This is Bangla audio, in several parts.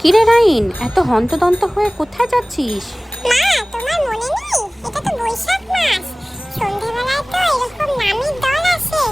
কিরে রাইন, এত হন্তদন্ত হয়ে কোথায় যাচ্ছিস? মা, তোমার মনে নেই? এটা তো বৈশাখ মাস। সন্ধ্যাবেলায় তো এরকম নামের দল আসে,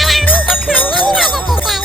আর আমি তো খঞ্জনি বাজাতে যাই।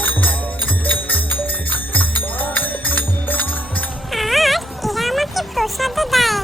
আর দেয়।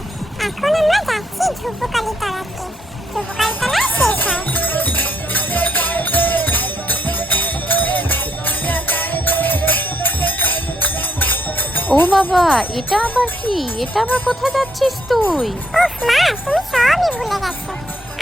এখন আমরা যাচ্ছি ধ্রুবকালী তলাতে। ধ্রুবকালী ও বাবা এটা আবার কি? এটা আবার কোথায় যাচ্ছিস তুই? উফ মা তুমি সবই ভুলে গেছো।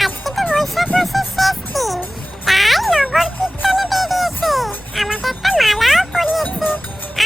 আজকে তো বৈশাখ মাসের শেষ দিন। তাই নগর কীর্তনে বেরিয়েছে। আমাকে একটা মালাও পরিয়েছে।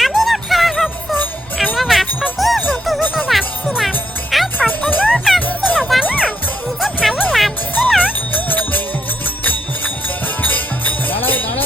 আমিও খাওয়া হচ্ছে। আমরা রাস্তা দিয়ে হেঁটে হেঁটে যাচ্ছিলাম। আর কত লোক আসছিল জানো? কি ভালো লাগছিল। দাঁড়াও দাঁড়াও।